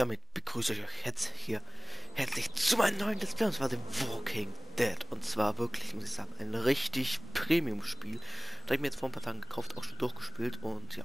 damit begrüße ich euch jetzt hier herzlich zu meinem neuen Let's Play, und zwar dem Walking Dead. Und zwar wirklich, muss ich sagen, ein richtig Premium-Spiel. Da ich mir jetzt vor ein paar Tagen gekauft, auch schon durchgespielt. Und ja,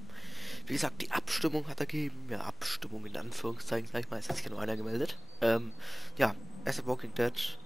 wie gesagt, die Abstimmung hat ergeben. Ja, Abstimmung in Anführungszeichen, sag ich mal. Es hat sich ja nur einer gemeldet. Ähm, ja, erst Walking Dead,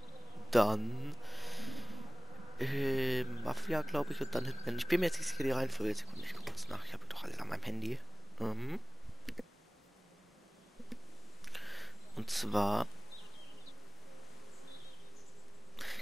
dann äh, Mafia, glaube ich, und dann Hitman. Ich bin mir jetzt nicht sicher die Reihenfolge. Sekunde, ich gucke kurz nach. Ich habe doch alles an meinem Handy. Ähm, Und zwar...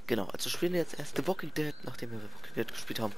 Genau, also spielen wir jetzt erst The Walking Dead, nachdem wir The Walking Dead gespielt haben,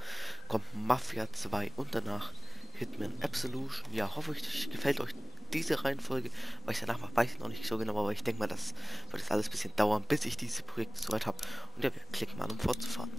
kommt Mafia 2 und danach Hitman Absolution. Ja, hoffe ich, gefällt euch diese Reihenfolge, weil ich danach weiß ich noch nicht so genau, aber ich denke mal, das wird jetzt alles ein bisschen dauern, bis ich diese Projekte soweit habe. Und ja, wir klicken mal um fortzufahren.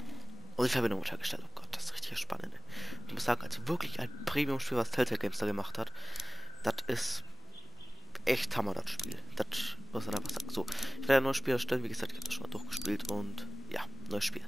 Und die Verbindung untergestellt. Oh Gott, das ist richtig spannend. Ich muss sagen, also wirklich ein Premium-Spiel, was Telltale Games da gemacht hat. Das ist echt Hammer, das Spiel. Das muss man einfach sagen. So, ich werde ein neues Spiel erstellen. Wie gesagt, ich habe das schon mal durchgespielt und ja, neues Spiel.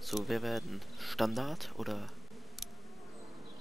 So, wir werden Standard oder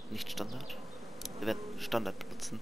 nicht Standard? Wir werden Standard benutzen.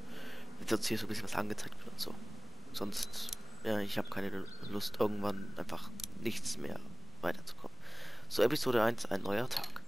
Jetzt wird hier so ein bisschen was angezeigt wird und so. Sonst, ja, ich habe keine Lust, irgendwann einfach nichts mehr weiterzukommen. So, Episode 1, ein neuer Tag.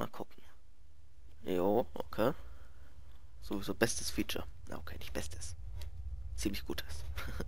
Mal gucken. Jo, okay. Sowieso bestes Feature. Na, okay, nicht bestes. Ziemlich gutes.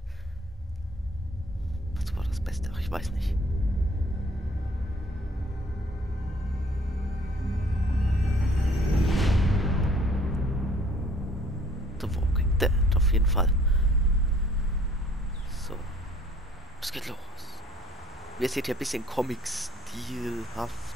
Was war das Beste? Ach, ich weiß nicht. The Walking Dead, auf jeden Fall. So. Es geht los. Wie ihr seht hier ein bisschen Comic-stilhaft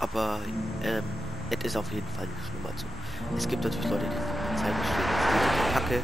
aber ähm, es ist auf jeden Fall nicht schlimmer zu. Es gibt natürlich Leute, die zeigen stehen, Kacke.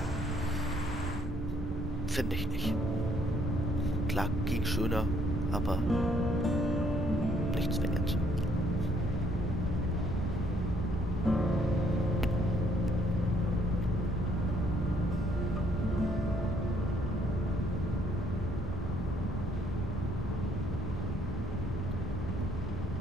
Finde ich nicht. Klar, ging schöner, aber nichts wert.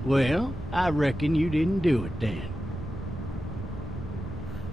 Well, I reckon you didn't do it then.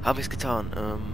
Habe ich's getan. Ähm.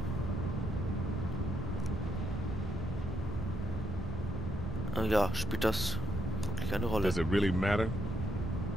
Äh, ja, spielt das wirklich eine Rolle? Does it really matter?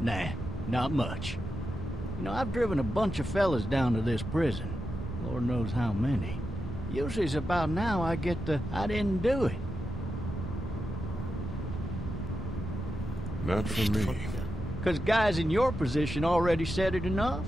Nah, not much. You know, I've driven a bunch of fellas down to this prison. Lord knows how many. Usually it's about now I get the I didn't do it. Not for me. Because guys in your position already said it enough?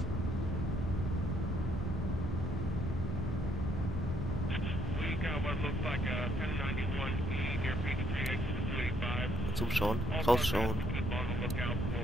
Zuschauen, rausschauen.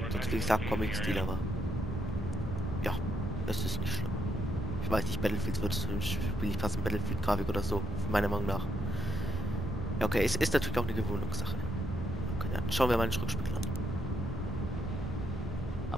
Sonst wie gesagt Comic-Stil, aber ja, es ist nicht schlimm. Ich weiß nicht, Battlefield wird spiele ich fast Battlefield-Grafik oder so, meiner Meinung nach. Ja, okay, es ist natürlich auch eine Gewöhnungssache. Okay, dann schauen wir mal den Rückspiel an.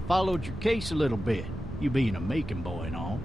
I followed your case a little bit, you being a Macon boy and all.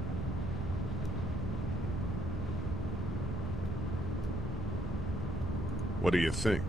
What do you think?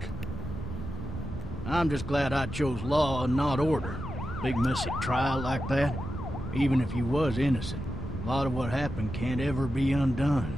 I'm just glad I chose law and not order. Big messy trial like that, even if you was innocent, a lot of what happened can't ever be undone.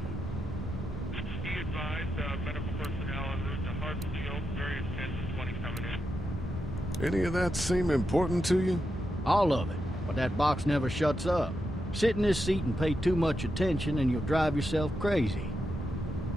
Any of that seem important to you? All of it. But that box never shuts up. Sit in this seat and pay too much attention and you'll drive yourself crazy.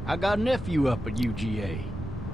I got a nephew up at UGA.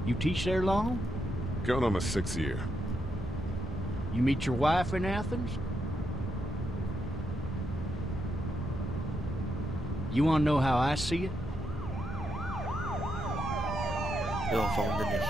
You teach there long? Going on my sixth year. You meet your wife in Athens? You want to know how I see it? Ja, warum denn nicht?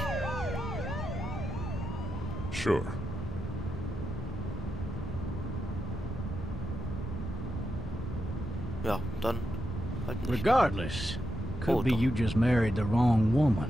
Sure. Yeah, dann halten Regardless, could oh, be you just married the wrong woman.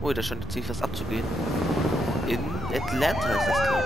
Oh, da scheint jetzt ziemlich was abzugehen. In Atlanta ist das, glaube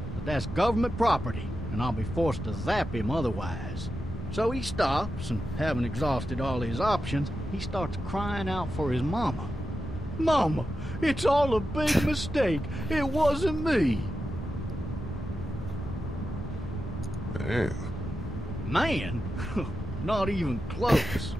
that that's government property, and I'll be forced to zap him otherwise. So he stops, and having exhausted all his options, he starts crying out for his mama. Mama, it's all a big mistake. It wasn't me. Man, Man, not even close.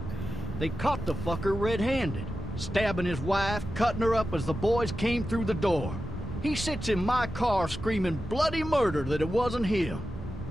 they caught the fucker red-handed, stabbing his wife, cutting her up as the boys came through the door. He sits in my car screaming bloody murder that it wasn't him.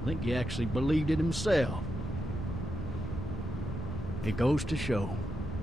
I think he actually believed it himself. It goes to show,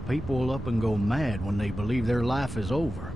people will up and go mad when they believe their life is over.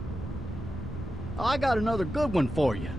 I got another good one for you.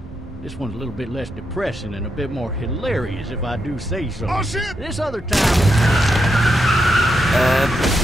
This one's a little bit less depressing and a bit more hilarious, if I do say so. Oh, shit! This other time, Ähm.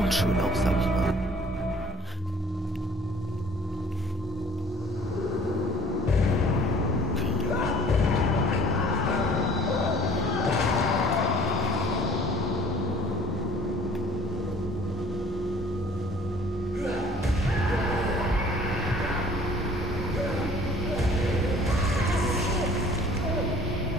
Unschön aus, sag ich mal.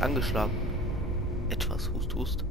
Angeschlagen. Etwas, hust, hust.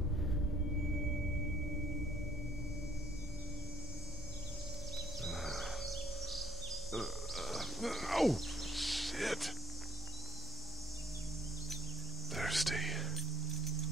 oh, shit. Thirsty.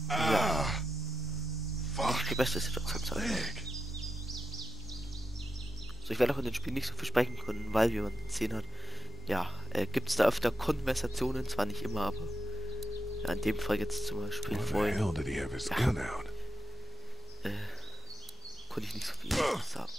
Ah, Nicht die beste Situation, leg. So, ich werde auch in den Spielen nicht so viel sprechen können, weil, wie man gesehen hat, ja, äh, gibt es da öfter Konversationen, zwar nicht immer, aber ja, in dem Fall jetzt zum Beispiel vorhin Ja. out? konnte ich nicht so viel sagen.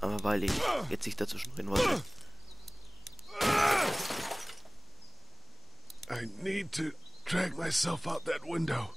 Aber weil ich jetzt nicht dazwischen reden wollte. I need to drag myself out that window.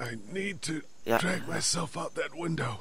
I need to Ja. drag myself out that window.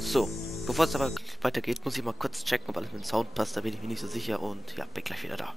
So, bevor es aber weitergeht, muss ich mal kurz checken, ob alles mit dem Sound passt. Da bin ich mir nicht so sicher und ja, bin gleich wieder da.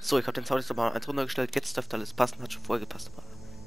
So, ich habe den Sound jetzt nochmal eins runtergestellt. Jetzt dürfte alles passen, hat schon vorher gepasst, aber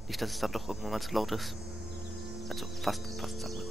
nicht, dass es dann doch irgendwann mal zu laut ist. Also fast gepasst, sagen wir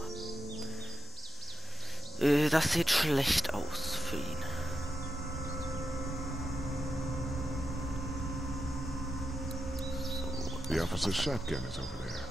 mal. Äh, das sieht schlecht aus für ihn. So, The officer's shotgun is over there.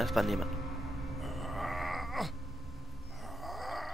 erstmal nehmen.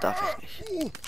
Darf ich nicht.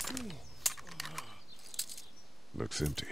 Looks empty.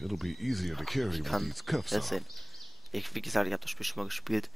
It'll be easier to carry with kann das sehen. Ich, wie gesagt, ich habe das Spiel schon mal gespielt.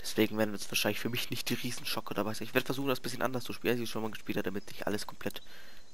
Deswegen werden es wahrscheinlich für mich nicht die Riesenschocke dabei sein. Ich werde versuchen, das ein bisschen anders zu spielen, als ich schon mal gespielt habe, damit nicht alles komplett,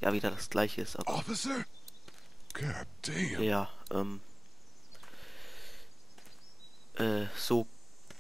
ja, wieder das gleiche ist. Aber, Officer? God damn. ja, ähm, äh, so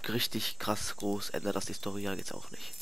richtig krass groß ändert das die Story ja jetzt auch nicht.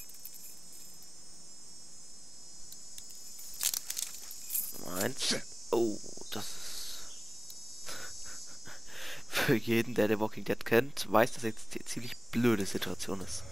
Eins. Oh, das ist... Für jeden, der The Walking Dead kennt, weiß, dass jetzt die ziemlich blöde Situation ist.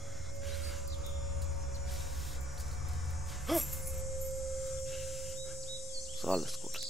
So, alles gut.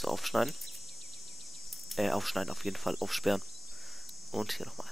So, aufschneiden. Äh, aufschneiden auf jeden Fall. Aufsperren. Und hier nochmal.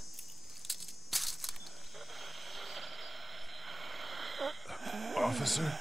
Officer?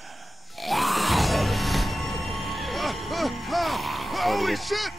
Holy shit!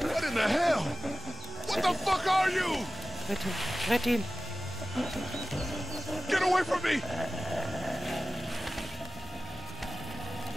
What in the hell? What the fuck are you? Rett ihn! Rett ihn! Get away from me!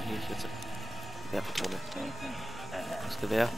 Nee, ich jetzt. Gewehrpatrone. Das Gewehr.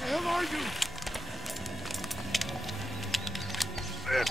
The hell are you? Shit.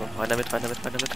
So, rein damit, rein damit, rein damit.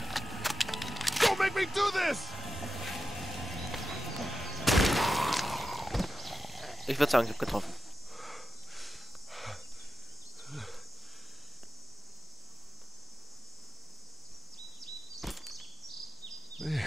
Don't make me do this! Ich würde sagen, ich habe getroffen. Man,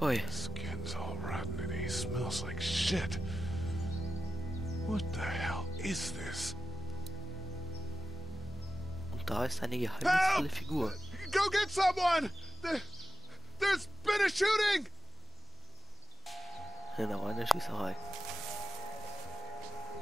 Hui. skin's all rotten and he smells like shit. What the hell is this? Da ist eine geheimnisvolle Figur. Go get someone! There, there's been a shooting! Genau, eine Schießerei.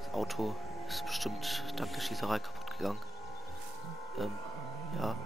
Das Auto ist bestimmt dank der Schießerei kaputt gegangen. Ähm, ja.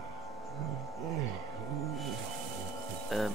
Ähm.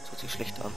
Das hört sich schlecht an.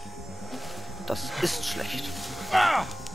Das ist schlecht. Gott.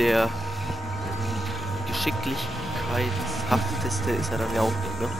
Der geschicklichkeitshafteste ist er dann ja auch nicht, ne?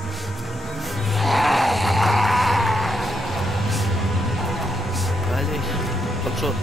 Freilich. Komm schon.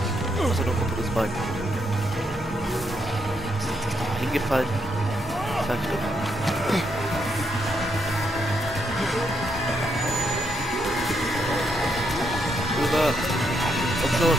Also noch gutes Bein. Ist jetzt noch hingefallen. Sag ich doch. Rüber. Komm schon.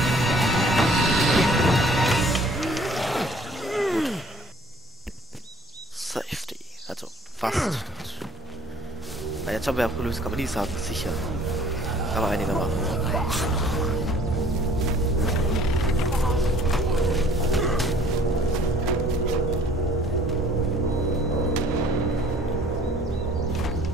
Fast. Na, jetzt haben wir abgelöst, kann man nicht sagen. Sicher. Aber einigermaßen.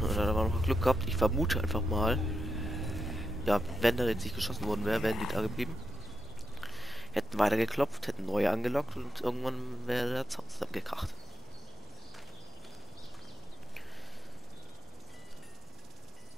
Und dann haben wir Glück gehabt. Ich vermute einfach mal. Ja, wenn da jetzt nicht geschossen worden wäre, wären die da geblieben. Hätten weiter geklopft, hätten neue angelockt und irgendwann wäre der Zaun zusammengekracht.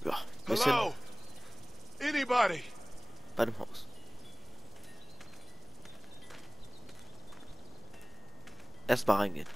Ja, ein bisschen Hello? Anybody? bei dem Haus. Erstmal reingehen.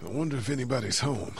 I wonder if anybody's home.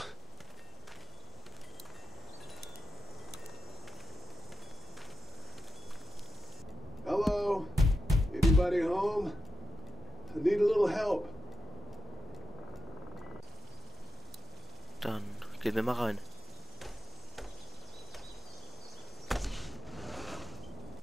Dann gehen wir mal rein.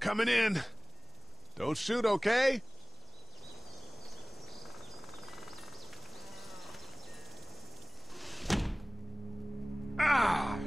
Coming in. Don't shoot, okay? Ah!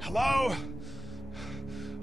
Hello?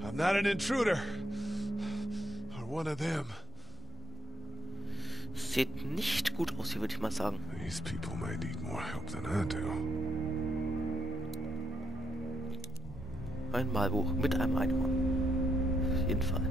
I'm not an intruder. Or one of them. Sieht nicht gut aus, hier würde ich mal sagen. These people might need more help than I do. Ein Malbuch mit einem Einhorn. Auf jeden Fall.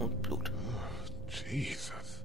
Und Blut. Jesus.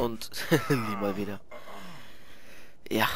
Und nie mal wieder. Ja,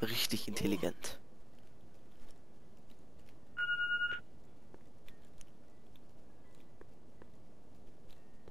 richtig intelligent.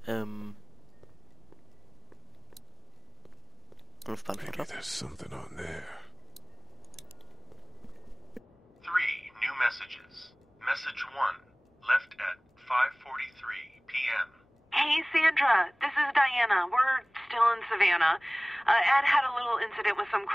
Um, there's something on there.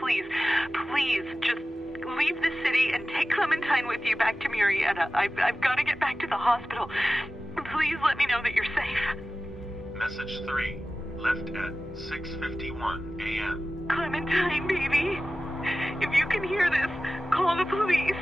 Please, please, just leave the city and take Clementine with you back to Murrieta. I've, I've got to get back to the hospital. Please let me know that you're safe. Message 3, left at 6:51 a.m. Clementine, baby. If you can hear this, call the police.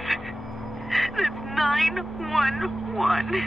That's 911.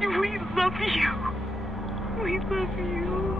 We love you. We love you.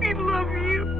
We love you.